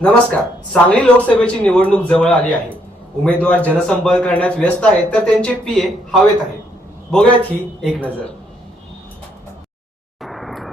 नमस्कार. सांगली लोकसभेची निवडणूक जवळ आली आहे. उमेदवार जनसंपर्क करण्यात व्यस्त आहेत तर त्यांचे पीए हवेत आहेत. बघूयात ही एक नजर.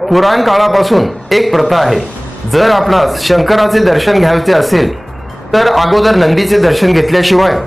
पुराण काळापासून एक प्रथा आहे. जर आपणास शंकराचे दर्शन घ्यायचे असेल तर अगोदर नंदीचे दर्शन घेतल्याशिवाय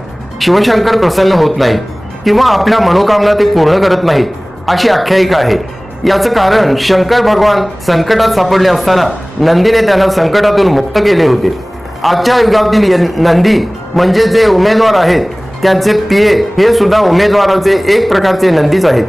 शिवशंकर प्रसन्न होत नाही किंवा आपल्या मनोकामना ते पूर्ण करत नाहीत. अशी आख्यायिका आहे. याचं कारण शंकर भगवान संकटात सापडले असताना नंदीने त्यांना संकटातून मुक्त केले होते. आजच्या युगातील य- नंदी म्हणजे जे उमेदवार आहेत त्यांचे पीए हे सुद्धा उमेदवाराचे एक प्रकारचे नंदीच आहेत.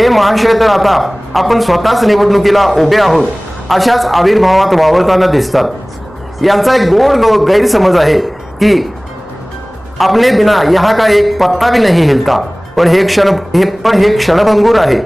हे महाशय तर आता आपण स्वतःच निवडणुकीला उभे आहोत अशाच आविर्भावात वावरताना दिसतात. यांचा एक गोड गैरसमज आहे की आपले बिना यहाँ का एक पत्ता भी नहीं हिलता. पण हे क्षण हे पण हे क्षणभंगूर आहे.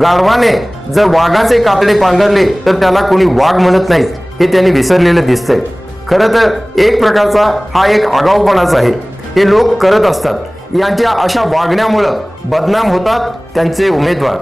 गाढवाने जर वाघाचे कातडे पांघरले तर त्याला कोणी वाघ म्हणत नाही हे त्यांनी विसरलेलं दिसतंय. खरं तर एक प्रकारचा हा एक आगाऊपणाच आहे. हे लोक करत असतात. यांच्या अशा वागण्यामुळं बदनाम होतात त्यांचे उमेदवार.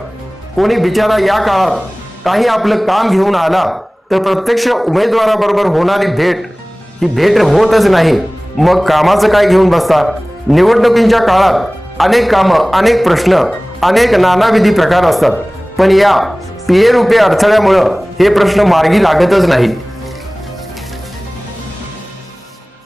कोणी बिचारा या काळात काही आपलं काम घेऊन आला तर प्रत्यक्ष उमेदवाराबरोबर होणारी भेट ही भेट होतच नाही. मग कामाचं काय घेऊन बसता निवडणुकीच्या काळात अनेक कामं अनेक प्रश्न अनेक नानाविधी प्रकार असतात. पण या पीए रुपये अडथळ्यामुळं हे प्रश्न मार्गी लागतच नाहीत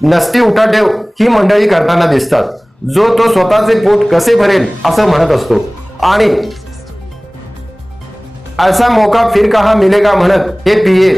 नसती उठाठेव ही मंडळी करताना दिसतात. जो तो स्वतःचे पोट कसे भरेल असं म्हणत असतो. आणि असा मोका फिर कहा मिलेगा म्हणत हे पीए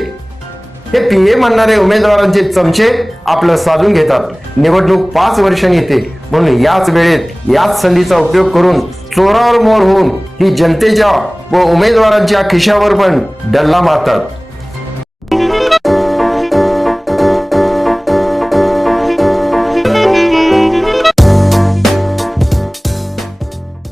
हे पीए म्हणणारे उमेदवारांचे चमचे आपलं साधून घेतात. निवडणूक पाच वर्षांनी येते. म्हणून याच वेळेत याच संधीचा उपयोग करून चोरावर मोर होऊन ही जनतेच्या व उमेदवारांच्या खिशावर पण डल्ला मारतात.